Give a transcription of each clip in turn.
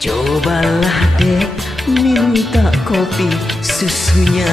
Alah dek minta kopi susunya.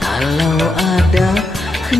Kalau ada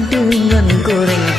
dengan goreng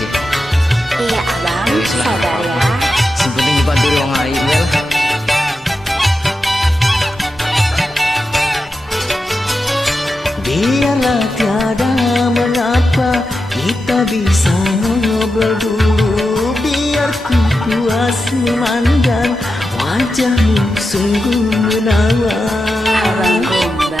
bisa ngobrol dulu Biar ku puas memandang wajahmu sungguh menawan. Abang gombal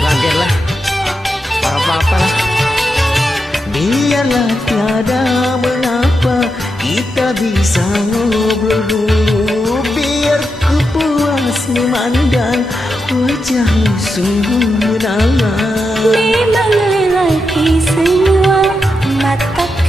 Bagianlah apa-apa lah Biarlah tiada mengapa kita bisa ngobrol dulu Biar ku puas memandang wajahmu sungguh menawan. Memang lelaki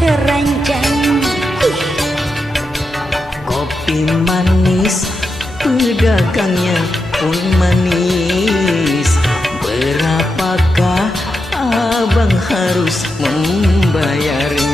keranjang. Kopi manis pedagangnya pun manis. Berapakah abang harus membayarnya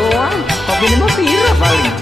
doang. Kopi ini mah pira paling.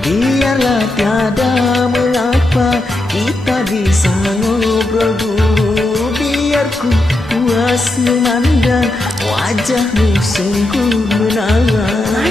Biarlah tiada mengapa Kita bisa ngobrol dulu. Biar ku puas memandang Wajahmu sungguh menawan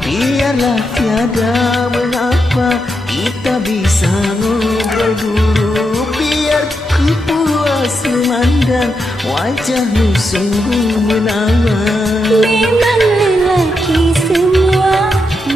Biarlah tiada mengapa kita bisa ngobrol dulu Biar ku puas memandang wajahmu sungguh menawan. Memang lelaki semua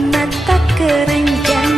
mata keranjang.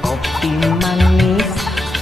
Kopi manis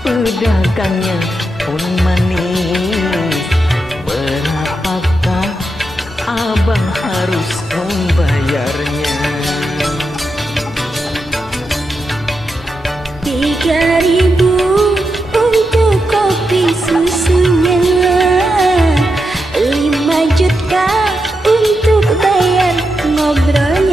Pedagangnya pun manis. Berapakah abang harus